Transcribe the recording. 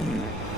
Mm-hmm.